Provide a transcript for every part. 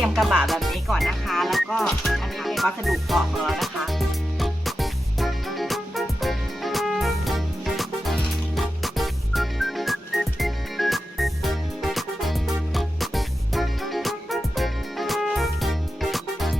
เตรียมกระบะแบบนี้ก่อนนะคะ แล้วก็อันนี้เป็นวัสดุเพาะของเรานะคะ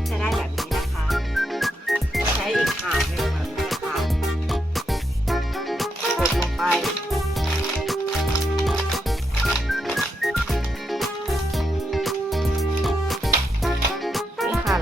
จะได้แบบนี้นะคะใช้อีกถาดหนึ่งแบบนี้นะคะกดลงไป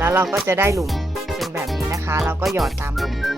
แล้วเราก็จะได้หลุมเป็นแบบนี้นะคะ เราก็หยอดตามหลุมเลย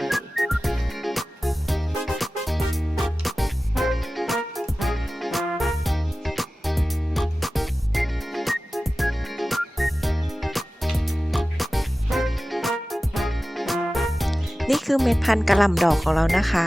นี่คือเม็ดพันธุ์กระหล่ำดอกของเรานะคะ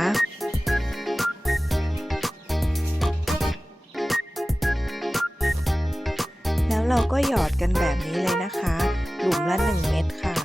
แล้วเราก็หยอดกันแบบนี้เลยนะคะ หลุมละ 1 เม็ดค่ะ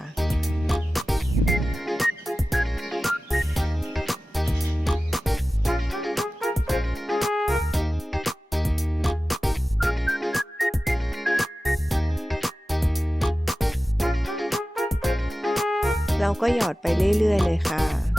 เราก็หยอดไปเรื่อย ๆ เลยค่ะ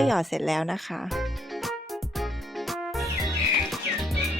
ก็หยอดเสร็จแล้วนะคะ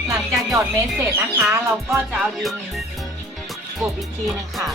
หลังจากหยอดเม็ดเสร็จนะคะ เราก็จะเอาดินกลบอีกทีนึงค่ะ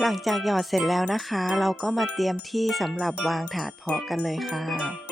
หลังจากหยอดเสร็จแล้วนะคะ เราก็มาเตรียมที่สำหรับวางถาดเพาะกันเลยค่ะ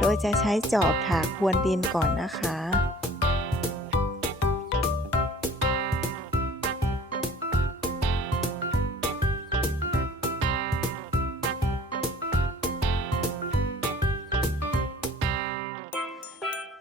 โดยจะใช้จอบถากพรวนดินก่อนนะคะ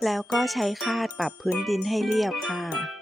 แล้วก็ใช้คาดปรับพื้นดินให้เรียบค่ะ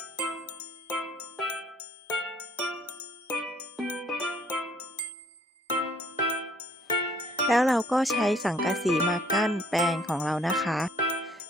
แล้วเราก็ใช้สังกะสีมากั้นแปลงของเรานะคะ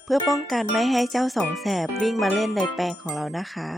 เพื่อป้องกันไม่ให้เจ้าสองแสบวิ่งมาเล่นในแปลงของเรานะคะ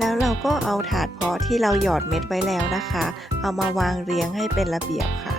แล้วเราก็เอาถาดเพาะที่เราหยอดเม็ดไว้แล้วนะคะ เอามาวางเรียงให้เป็นระเบียบค่ะ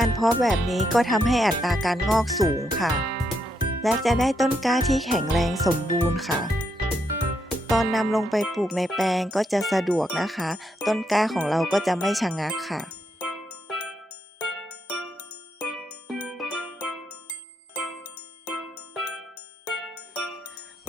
การเพาะแบบนี้ก็ทำให้อัตราการงอกสูงค่ะ และจะได้ต้นกล้าที่แข็งแรงสมบูรณ์ค่ะ ตอนนำลงไปปลูกในแปลงก็จะสะดวกนะคะ ต้นกล้าของเราก็จะไม่ชะงักค่ะ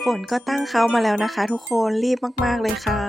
ฝนก็ตั้งเขามาแล้วนะคะ ทุกคนรีบมาก ๆ เลยค่ะ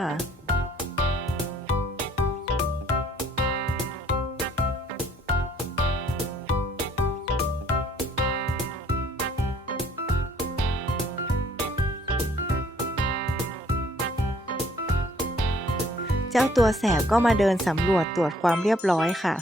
เจ้าตัวแสบก็มาเดินสำรวจตรวจความเรียบร้อยค่ะ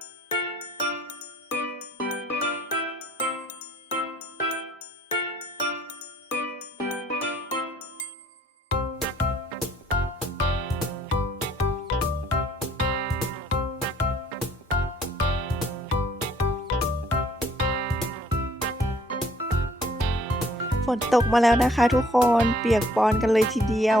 ฝนตกมาแล้วนะคะทุกคนเปียกปอนกันเลยทีเดียว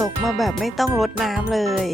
ตกมาแบบไม่ต้องรดน้ำเลย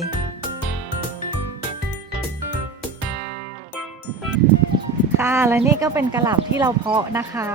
ค่ะและนี่ก็เป็นกระหล่ำที่เราเพาะนะคะ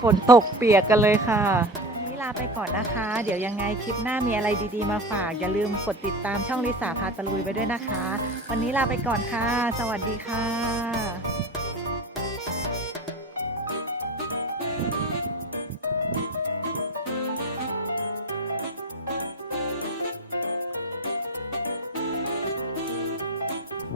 ฝนตกเปียกกันเลยค่ะ ลาไปก่อนนะคะ เดี๋ยวยังไงคลิปหน้ามีอะไรดีๆมาฝาก อย่าลืมกดติดตามช่องลิสาพาตะลุยไปด้วยนะคะ วันนี้ลาไปก่อนค่ะ สวัสดีค่ะ